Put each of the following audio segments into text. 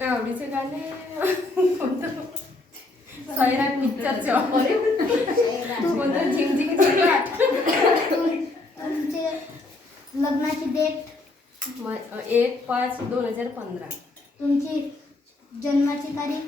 आवडीचे गाणे कोणतं सैराट पिक्चरचं तुमचे लग्नाची डेट? म- एक पाच दोन हजार पंधरा. तुमची जन्माची तारीख?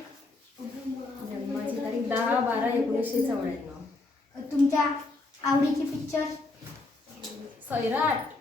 जन्माची तारीख दहा बारा एकोणीसशे चौऱ्याण्णव. तुमच्या आवडीची पिक्चर सैराट.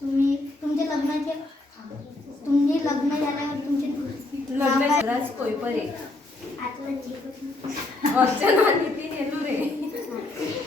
तुम्ही तुमच्या लग्नाचे तुम्ही लग्न झाल्यावर तुमचे? राज कोयपरे. अर्चना नितीन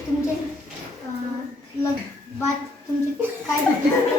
तुमचे लग बात तुमचे काय?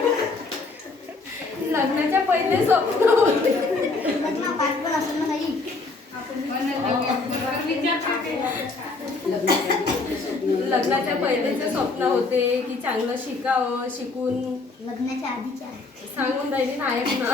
लग्नाच्या पहिले स्वप्न होते. लग्न लग्नाच्या पहिलेचे स्वप्न होते की चांगलं शिकावं शिकून लग्नाच्या आधीचे आहे. सांगून राहिली नायक ना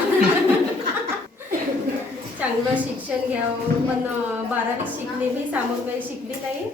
चांगलं शिक्षण घ्यावं पण बारावी शिकलेली समोर काही शिकली नाही.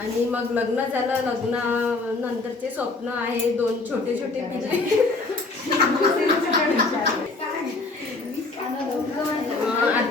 आणि मग लग्न झालं लग्नानंतरचे स्वप्न आहे दोन छोटे छोटे पिल्ले.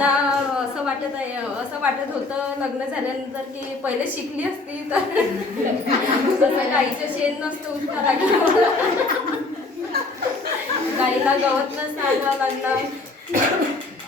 आता असं वाटत आहे असं वाटत होतं लग्न झाल्यानंतर की पहिले शिकली असती तर गाईचं शेण नसतं लागलं गाईला गवत नसतं लागलं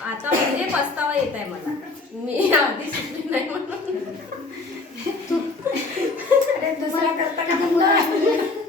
आता म्हणजे पस्तावा येत आहे मला. मी आधी शिकली नाही म्हणून?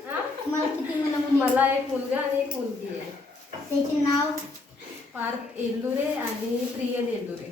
हा? मला एक मुलगा आणि एक मुलगी आहे. त्याचे नाव? पार्थ येंदुरे आणि प्रिय येंदुरे